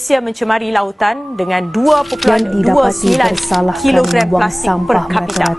Malaysia mencemari lautan dengan yang 2.29 didapati kilogram bersalahkan membuang plastik per kapita.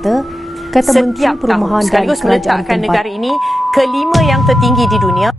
kata Menteri Setiap Perumahan tahun dan sekaligus Kerajaan meletakkan tempat. negara ini kelima yang tertinggi di dunia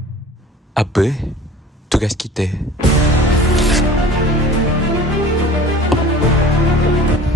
Apa tugas kita?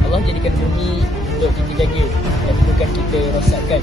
Allah jadikan bumi untuk kita jaga dan bukan kita rosakkan.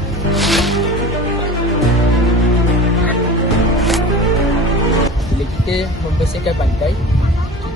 Bila kita membersihkan pantai,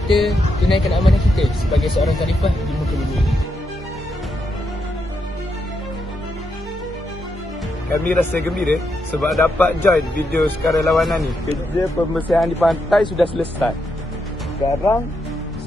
kita tunaikan amanah kita sebagai seorang khalifah di muka bumi ini. Kami rasa gembira sebab dapat join video sukarelawanan ni. Kerja pembersihan di pantai sudah selesai. Sekarang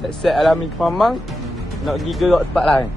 set-set alami Mamang nak pergi gerak tempat lain.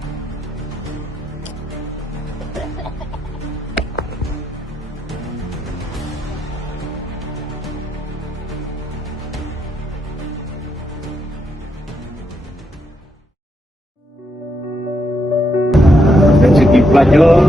Dari segi pelajar.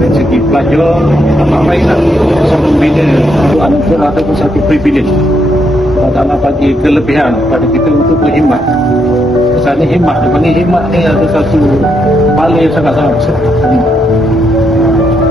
Dari segi pelajar amat baiklah satu bina satu anugerah ataupun satu privilege Allah Ta'ala bagi kelebihan kepada kita untuk berhimmat Misalnya himmat, dia panggil himmat ni ada satu pahala yang sangat-sangat besar.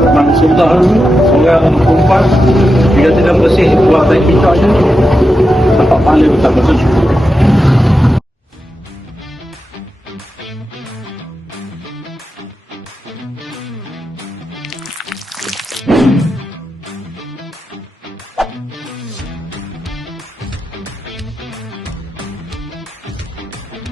Memang dulu, seorang perempuan Dia tidak bersih buat air picaknya Dapat pahala besar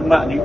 Hikmat ni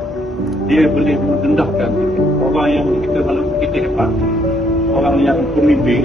dia boleh merendahkan kita. orang yang kita malam kita hebat. Orang yang pemimpin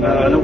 lalu,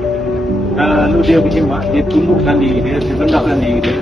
uh, lalu dia berhikmat dia tundukkan diri dia dia rendahkan diri dia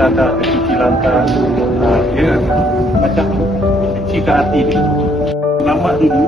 tata dia cuci lantai dia macam cucikan hati dia. Lama dulu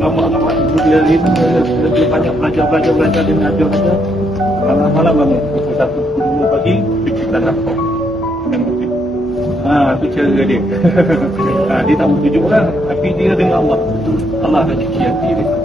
lama-lama dulu dia, dia, banyak belajar belajar belajar dia saja malam-malam bangun pukul satu pukul dua pagi cuci tanah tu cara dia. ha, dia tak mau tunjuk orang, tapi dia dengan Allah. Allah akan cuci hati dia.